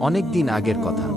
অনেক দিন আগের কথা।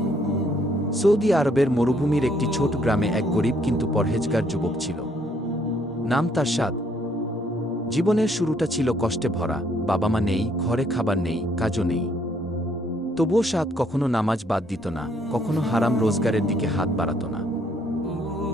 সৌদি আরবের মরুভূমির একটি ছোট গ্রামে এক গরিব কিন্তু পরহেজগার যুবক ছিল। নাম তার সাদ। জীবনের শুরুটা ছিল কষ্টে ভরা বাবা মা নেই, ঘরে খাবার নেই, কাজও নেই। তবুও সাদ কখনো নামাজ বাদ দিত না, কখনো হারাম রোজগারের দিকে হাত বাড়াত না।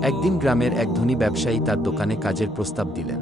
একদিন গ্রামের এক ধনী ব্যবসায়ী তার দোকানে কাজের প্রস্তাব দিলেন।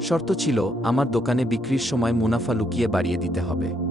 শর্ত ছিল, আমার দোকানে বিক্রির সময় মুনাফা লুকিয়ে বাড়িয়ে দিতে হবে।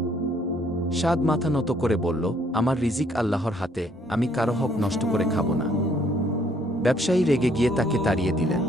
সাদ মাথা নত করে বলল, আমার রিজিক আল্লাহর হাতে, আমি কারও হক নষ্ট করে খাব না। ব্যবসায়ী রেগে গিয়ে তাকে তাড়িয়ে দিলেন।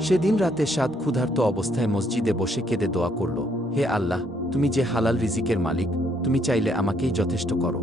সেদিন রাতে সাদ ক্ষুধার্ত অবস্থায় মসজিদে বসে কেঁদে দোয়া করল, হে আল্লাহ, তুমি যে হালাল রিজিকের মালিক, তুমি চাইলে আমাকেই যথেষ্ট করো।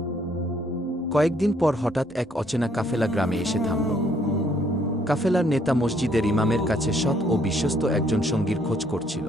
কয়েকদিন পর হঠাৎ এক অচেনা কাফেলা গ্রামে এসে থামল। কাফেলার নেতা মসজিদের ইমামের কাছে সৎ ও বিশ্বস্ত একজন সঙ্গীর খোঁজ করছিল।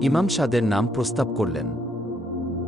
ইমাম সাদের নাম প্রস্তাব করলেন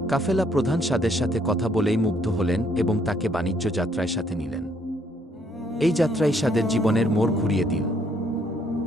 কাফেলা প্রধান সাদের সাথে কথা বলেই মুগ্ধ হলেন এবং তাকে বাণিজ্য যাত্রায় সাথে নিলেন। এই যাত্রাই সাদের জীবনের মোড় ঘুরিয়ে দিন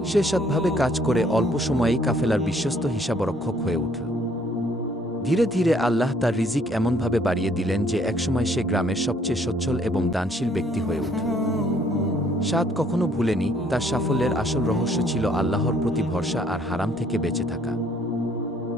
সে সৎভাবে কাজ করে অল্প সময়েই কাফেলার বিশ্বস্ত হিসাবরক্ষক হয়ে উঠল। ধীরে ধীরে আল্লাহ তার রিজিক এমনভাবে বাড়িয়ে দিলেন যে একসময় সে গ্রামের সবচেয়ে সচ্ছল এবং দানশীল ব্যক্তি হয়ে উঠল। সাদ কখনো ভুলেনি, তার সাফল্যের আসল রহস্য ছিল আল্লাহর প্রতি ভরসা আর হারাম থেকে বেঁচে থাকা।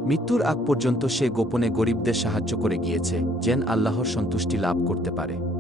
মৃত্যুর আগ পর্যন্ত সে গোপনে গরিবদের সাহায্য করে গিয়েছে, যেন আল্লাহর সন্তুষ্টি লাভ করতে পারে।